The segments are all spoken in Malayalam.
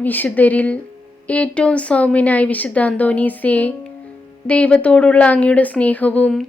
വിശുദ്ധരിൽ ഏറ്റവും സൗമ്യനായ വിശുദ്ധ അന്തോനീസെ ദൈവത്തോടുള്ള അങ്ങയുടെ സ്നേഹവും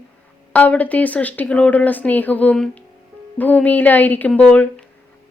അവിടുത്തെ സൃഷ്ടികളോടുള്ള സ്നേഹവും ഭൂമിയിലായിരിക്കുമ്പോൾ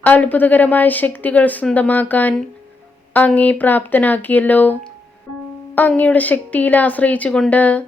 അത്ഭുതകരമായ ശക്തികൾ സ്വന്തമാക്കാൻ അങ്ങേ പ്രാപ്തനാക്കിയല്ലോ. അങ്ങയുടെ ശക്തിയിൽ ആശ്രയിച്ചുകൊണ്ട്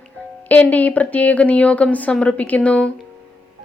എന്റെ ഈ പ്രത്യേക നിയോഗം സമർപ്പിക്കുന്നു.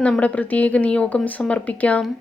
നമ്മുടെ പ്രത്യേക നിയോഗം സമർപ്പിക്കാം.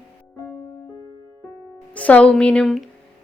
സൗമ്യനും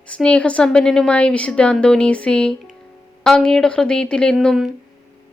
സ്നേഹസമ്പന്നനുമായ വിശുദ്ധ അന്തോനീസി അങ്ങയുടെ ഹൃദയത്തിൽ എന്നും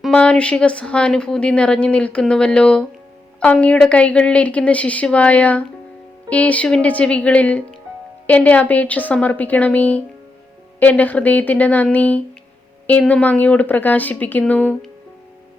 മാനുഷിക സഹാനുഭൂതി നിറഞ്ഞു നിൽക്കുന്നുവല്ലോ. അങ്ങയുടെ കൈകളിലിരിക്കുന്ന ശിശുവായ യേശുവിന്റെ ചെവികളിൽ എന്റെ അപേക്ഷ സമർപ്പിക്കണമേ. എന്റെ ഹൃദയത്തിന്റെ നന്ദി എന്നും അങ്ങയോട് പ്രകാശിപ്പിക്കുന്നു.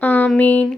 ആമീൻ.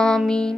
ആമീൻ